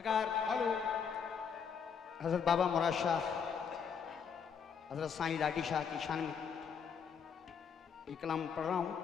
سرکار حضرت بابا مراد شاہ، حضرت سائیں لاڈی شاہ کی شان میں یہ کلام پڑھ رہا ہوں،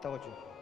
توجہ۔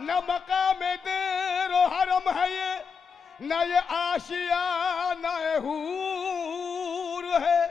نہ مقام دیر و حرم ہے یہ، نہ یہ آشیانہ حور ہے۔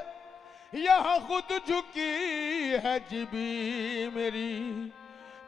یہاں خود جھکی ہے جبی میری،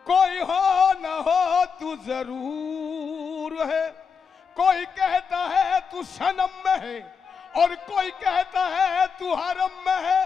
کوئی ہو نہ ہو تو ضرور ہے۔ کوئی کہتا ہے تو سنم میں ہے اور کوئی کہتا ہے تو حرم میں ہے۔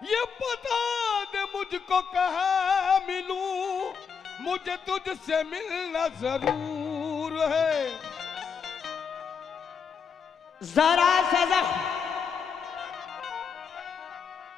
یہ بتا دے مجھ کو کہاں ملوں۔ مجھے تجھ سے ملنا ضرور ہے۔ ذرا سا زخم۔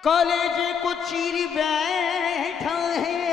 کالج کو چیری بیٹھا ہے۔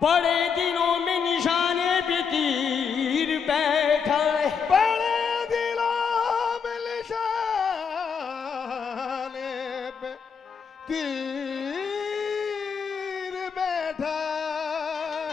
بڑے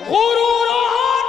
غرور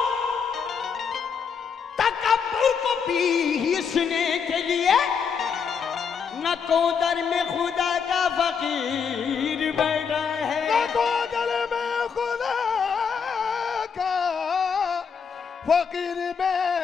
تکبر کو پیسنے کے لیے نہ کودر میں خدا کا فقیر بیٹھا ہے۔ کو دل میں خدا کا فقیر بیٹھا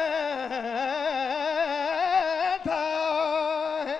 ہے۔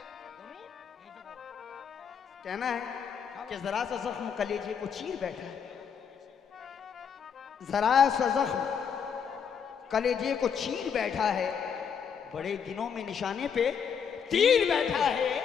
کہنا ہے کہ ذرا سا زخم کلیجے کو چیر بیٹھا ہے۔ ذرا سا زخم۔ کلیجے کو چیر بیٹھا ہے۔ بڑے دنوں میں نشانے پہ تیر بیٹھا ہے۔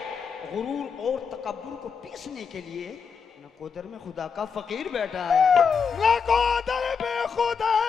غرور اور تکبر کو پیسنے کے لیے نہ کودر میں خدا کا فقیر بیٹھا ہے۔ نہ کو دل میں خدا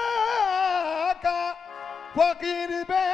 کا فقیر بیٹھا۔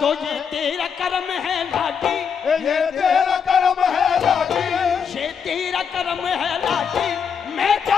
تو یہ تیرا کرم ہے لاٹھی۔ یہ تیرا کرم ہے لاڈی یہ تیرا کرم ہے لاٹھی۔ میں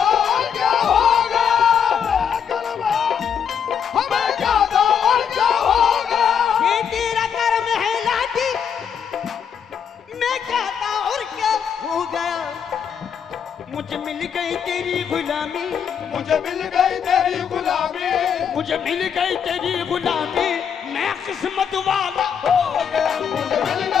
گئی تیری غلامی۔ مجھے مل گئی تیری غلامی۔ مجھے مل گئی تیری غلامی۔ میں قسمت والا ہو گیا۔ مجھے مل گئی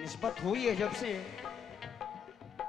نسبت ہوئی ہے جب سے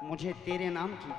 مجھے تیرے نام کی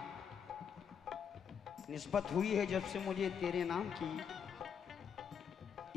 نسبت ہوئی ہے جب سے مجھے تیرے نام کی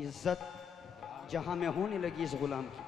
عزت جہاں میں ہونے لگی اس غلام کی۔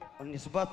اور نسبت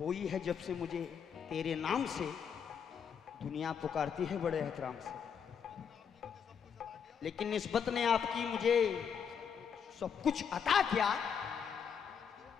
ہوئی ہے جب سے مجھے تیرے نام سے دنیا پکارتی ہے بڑے احترام سے۔ لیکن نسبت نے آپ کی مجھے سب کچھ عطا کیا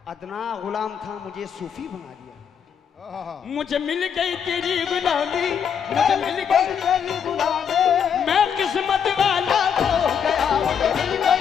ادنا غلام تھا مجھے صوفی بنا دیا۔ مجھے مل گئی تیری غلامی مجھے مل گئی تیری غلامی۔ میں قسمت والا ہو گیا۔ مجھے مل گئی